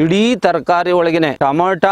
ಇಡೀ ತರಕಾರಿ ಒಳಗೇನೆ ಟೊಮೊಟ,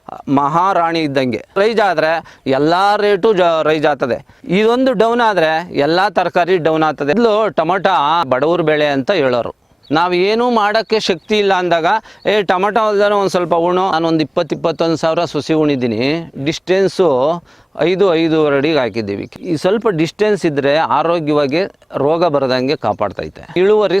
ಮಹಾರಾಣಿ ಇದ್ದಂಗೆ. ರೈಜ್ ಆದ್ರೆ ಎಲ್ಲಾ ರೇಟು ಜ ರೈಜ್ ಆಗ್ತದೆ. ಇದೊಂದು ಡೌನ್ ಆದ್ರೆ ಎಲ್ಲಾ ತರಕಾರಿ ಡೌನ್ ಆಗ್ತದೆ. ಇದು ಟೊಮೊಟ ಬಡವ್ರ ಬೆಳೆ ಅಂತ ಹೇಳೋರು. ನಾವು ಏನೂ ಮಾಡೋಕ್ಕೆ ಶಕ್ತಿ ಇಲ್ಲ ಅಂದಾಗ, ಏ, ಟೊಮೆಟೊ ಅಲ್ದೇ ಒಂದು ಸ್ವಲ್ಪ ಉಣ್ಣು. ನಾನು ಇಪ್ಪತ್ತು ಇಪ್ಪತ್ತೊಂದು ಸಾವಿರ ಸೊಸಿ ಉಣಿದ್ದೀನಿ ಡಿಸ್ಟೆನ್ಸು ಐದು, ಐದೂವರೆ ಅಡಿಗೆ ಹಾಕಿದ್ದೀವಿ. ಈ ಸ್ವಲ್ಪ ಡಿಸ್ಟೆನ್ಸ್ ಇದ್ದರೆ ಆರೋಗ್ಯವಾಗಿ ರೋಗ ಬರದಂಗೆ ಕಾಪಾಡ್ತೈತೆ. ಇಳುವರಿ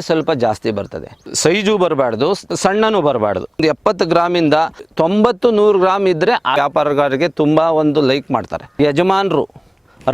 ಸ್ವಲ್ಪ ಜಾಸ್ತಿ ಬರ್ತದೆ. ಸೈಜು ಬರಬಾರ್ದು, ಸಣ್ಣನೂ ಬರಬಾರ್ದು. ಒಂದು ಎಪ್ಪತ್ತು ಗ್ರಾಮಿಂದ ತೊಂಬತ್ತು ನೂರು ಗ್ರಾಮ್ ಇದ್ದರೆ ವ್ಯಾಪಾರಗಾರರಿಗೆ ತುಂಬ ಒಂದು ಲೈಕ್ ಮಾಡ್ತಾರೆ. ಯಜಮಾನರು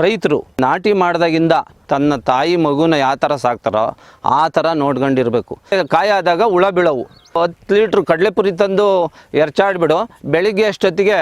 ರೈತರು ನಾಟಿ ಮಾಡಿದಾಗಿಂದ ತನ್ನ ತಾಯಿ ಮಗುನ ಯಾವ ಥರ ಸಾಕ್ತಾರೋ ಆ ಥರ ನೋಡ್ಕೊಂಡಿರಬೇಕು. ಕಾಯಾದಾಗ ಹುಳ ಬೀಳವು. ಹತ್ತು ಲೀಟ್ರ್ ಕಡಲೆಪುರಿ ತಂದು ಎರ್ಚಾಡ್ಬಿಡು ಬೆಳಿಗ್ಗೆ ಅಷ್ಟೊತ್ತಿಗೆ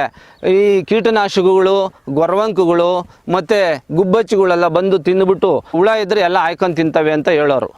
ಈ ಕೀಟನಾಶಕಗಳು, ಗೊರವಂಕುಗಳು ಮತ್ತು ಗುಬ್ಬಚ್ಚಿಗಳೆಲ್ಲ ಬಂದು ತಿಂದುಬಿಟ್ಟು ಹುಳ ಇದ್ದರೆ ಎಲ್ಲ ಹಾಯ್ಕೊಂಡು ತಿಂತವೆ ಅಂತ ಹೇಳೋರು.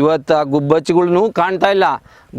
ಇವತ್ತು ಆ ಗುಬ್ಬಚ್ಚಿಗಳ್ನೂ ಕಾಣ್ತಾ ಇಲ್ಲ,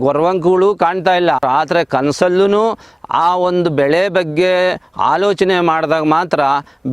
ಗೊರವಂಕುಗಳು ಕಾಣ್ತಾ ಇಲ್ಲ. ಆದರೆ ಕನಸಲ್ಲೂ ಆ ಒಂದು ಬೆಳೆ ಬಗ್ಗೆ ಆಲೋಚನೆ ಮಾಡಿದಾಗ ಮಾತ್ರ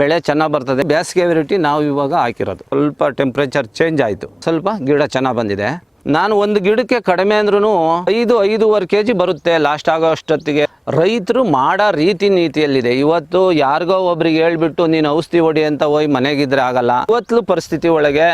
ಬೆಳೆ ಚೆನ್ನಾಗಿ ಬರ್ತದೆ. ಬೇಸಿಗೆ ವೆರೈಟಿ ನಾವು ಇವಾಗ ಹಾಕಿರೋದು. ಸ್ವಲ್ಪ ಟೆಂಪ್ರೇಚರ್ ಚೇಂಜ್ ಆಯಿತು. ಸ್ವಲ್ಪ ಗಿಡ ಚೆನ್ನಾಗಿ ಬಂದಿದೆ. ನಾನು ಒಂದು ಗಿಡಕ್ಕೆ ಕಡಿಮೆ ಅಂದ್ರೂ ಐದು, ಐದೂವರೆ ಕೆ ಜಿ ಬರುತ್ತೆ ಲಾಸ್ಟ್ ಆಗೋ ಅಷ್ಟೊತ್ತಿಗೆ ರೈತರು ಮಾಡೋ ರೀತಿ ನೀತಿಯಲ್ಲಿದೆ. ಇವತ್ತು ಯಾರಿಗೋ ಒಬ್ರಿಗೆ ಹೇಳ್ಬಿಟ್ಟು ನೀನು ಔಷಧಿ ಹೊಡಿ ಅಂತ ಹೋಗಿ ಮನೆಗಿದ್ರೆ ಆಗಲ್ಲ. ಇವತ್ತು ಪರಿಸ್ಥಿತಿ ಒಳಗೆ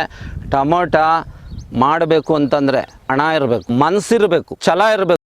ಟೊಮೊಟ ಮಾಡಬೇಕು ಅಂತಂದ್ರೆ ಹಣ ಇರಬೇಕು ಮನಸ್ಸಿರಬೇಕು ಛಲ ಇರಬೇಕು.